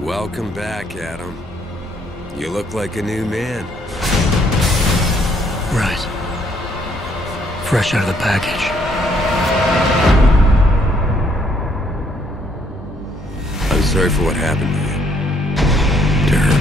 Welcome back, Adam. You look like a new man. Right. Fresh out of the package. I'm sorry for what happened to you. To her.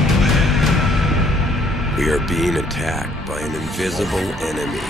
We are being attacked by an invisible enemy.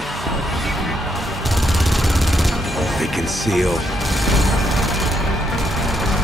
They conceal.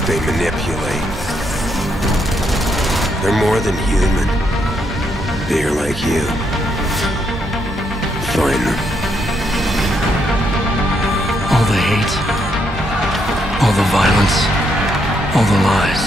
They manipulate. They're more than human. They are like you. Find them. All the hate. All the violence. All the lies.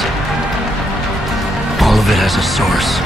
All of it has a source.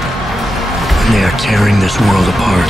And they are tearing this world apart.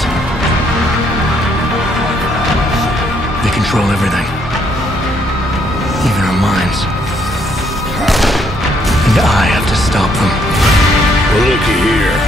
They control everything. Even our minds. And I have to stop them. Looky here.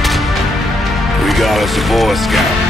We got us a Boy Scout.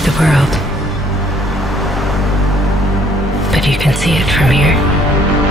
Of the world. But you can see it from here.